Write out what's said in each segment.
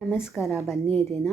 ನಮಸ್ಕಾರ, ಬನ್ನಿ ದಿನ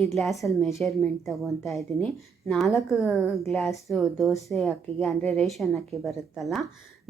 ಈ ಗ್ಲಾಸಲ್ಲಿ ಮೆಜರ್ಮೆಂಟ್ ತಗೊತಾ ಇದ್ದೀನಿ. ನಾಲ್ಕು ಗ್ಲಾಸು ದೋಸೆ ಅಕ್ಕಿಗೆ, ಅಂದರೆ ರೇಷನ್ ಅಕ್ಕಿ ಬರುತ್ತಲ್ಲ,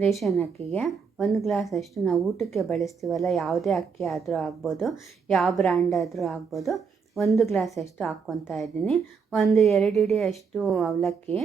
ರೇಷನ್ ಅಕ್ಕಿಗೆ ಒಂದು ಗ್ಲಾಸ್ ಅಷ್ಟು ನಾವು ಊಟಕ್ಕೆ ಬಳಸ್ತೀವಲ್ಲ, ಯಾವುದೇ ಅಕ್ಕಿ ಆದರೂ ಆಗ್ಬೋದು, ಯಾವ ಬ್ರ್ಯಾಂಡ್ ಆದರೂ ಆಗ್ಬೋದು. ಒಂದು ಗ್ಲಾಸ್ ಅಷ್ಟು ಹಾಕ್ಕೊತಾ ಇದ್ದೀನಿ. ಒಂದು ಎರಡು ಹಿಡಿಯಷ್ಟು ಅವಲಕ್ಕಿ,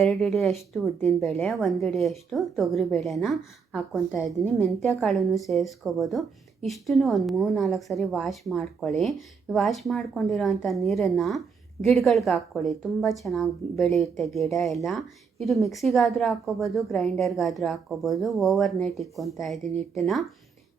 ಎರಡು ಹಿಡಿಯಷ್ಟು ಉದ್ದಿನ ಉದ್ದಿನಬೇಳೆ ಒಂದು ಹಿಡಿಯಷ್ಟು ತೊಗರಿಬೇಳೆನ ಹಾಕ್ಕೊತಾ ಇದ್ದೀನಿ. ಮೆಂತ್ಯ ಕಾಳನ್ನು ಸೇರಿಸ್ಕೋಬೋದು. ಇಷ್ಟನ್ನು ಒಂದು ಮೂರು ನಾಲ್ಕು ಸರಿ ವಾಶ್ ಮಾಡ್ಕೊಳ್ಳಿ. ವಾಶ್ ಮಾಡ್ಕೊಂಡಿರೋಂಥ ನೀರನ್ನು ಗಿಡಗಳ್ಗೆ ಹಾಕ್ಕೊಳ್ಳಿ. ತುಂಬ ಚೆನ್ನಾಗಿ ಬೆಳೆಯುತ್ತೆ ಗಿಡ ಎಲ್ಲ. ಇದು ಮಿಕ್ಸಿಗಾದರೂ ಹಾಕ್ಕೋಬೋದು, ಗ್ರೈಂಡರ್ಗಾದರೂ ಹಾಕ್ಕೋಬೋದು. ಓವರ್ ನೈಟ್ ಇಕ್ಕೊತಾ ಇದ್ದೀನಿ ಹಿಟ್ಟನ್ನ.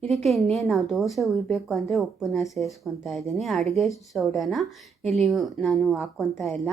ಇದಕ್ಕೆ ಇನ್ನೇನು ನಾವು ದೋಸೆ ಉಯ್ಬೇಕು ಅಂದರೆ ಉಪ್ಪನ್ನ ಸೇರಿಸ್ಕೊತಾ ಇದ್ದೀನಿ. ಅಡುಗೆ ಸೋಡಾನ ಇಲ್ಲಿ ನಾನು ಹಾಕ್ಕೊತಾ ಇಲ್ಲ.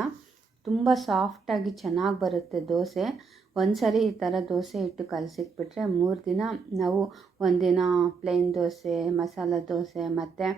ತುಂಬ ಸಾಫ್ಟಾಗಿ ಚೆನ್ನಾಗಿ ಬರುತ್ತೆ ದೋಸೆ. ಒಂದು ಸರಿ ಈ ಥರ ದೋಸೆ ಇಟ್ಟು ಕಲಸಿಕ್ಬಿಟ್ರೆ ಮೂರು ದಿನ ನಾವು ಒಂದಿನ ಪ್ಲೇನ್ ದೋಸೆ, ಮಸಾಲ ದೋಸೆ ಮತ್ತು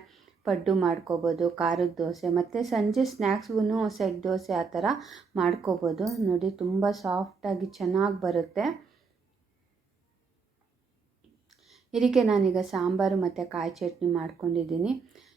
ಪಡ್ಡು ಮಾಡ್ಕೋಬೋದು, ಖಾರದ ದೋಸೆ ಮತ್ತು ಸಂಜೆ ಸ್ನ್ಯಾಕ್ಸ್ಗೂ ಸೆಟ್ ದೋಸೆ ಆ ಥರ ಮಾಡ್ಕೋಬೋದು. ನೋಡಿ ತುಂಬ ಸಾಫ್ಟಾಗಿ ಚೆನ್ನಾಗಿ ಬರುತ್ತೆ. ಇದಕ್ಕೆ ನಾನೀಗ ಸಾಂಬಾರು ಮತ್ತು ಕಾಯಿ ಚಟ್ನಿ ಮಾಡ್ಕೊಂಡಿದ್ದೀನಿ.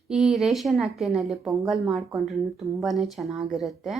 ಈ ರೇಷನ್ ಅಕ್ಕಿನಲ್ಲಿ ಪೊಂಗಲ್ ಮಾಡಿಕೊಂಡ್ರೂ ತುಂಬಾ ಚೆನ್ನಾಗಿರುತ್ತೆ.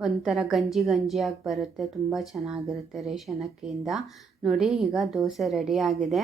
ಒಂಥರ ಗಂಜಿ ಗಂಜಿಯಾಗಿ ಬರುತ್ತೆ, ತುಂಬ ಚೆನ್ನಾಗಿರುತ್ತೆ ರೇಷನ್ ಅಕ್ಕಿಯಿಂದ. ನೋಡಿ, ಈಗ ದೋಸೆ ರೆಡಿಯಾಗಿದೆ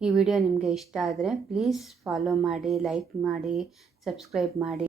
ಈ ವಿಡಿಯೋ ನಿಮಗೆ ಇಷ್ಟ ಆದರೆ ಪ್ಲೀಸ್ ಫಾಲೋ ಮಾಡಿ, ಲೈಕ್ ಮಾಡಿ, ಸಬ್ಸ್ಕ್ರೈಬ್ ಮಾಡಿ.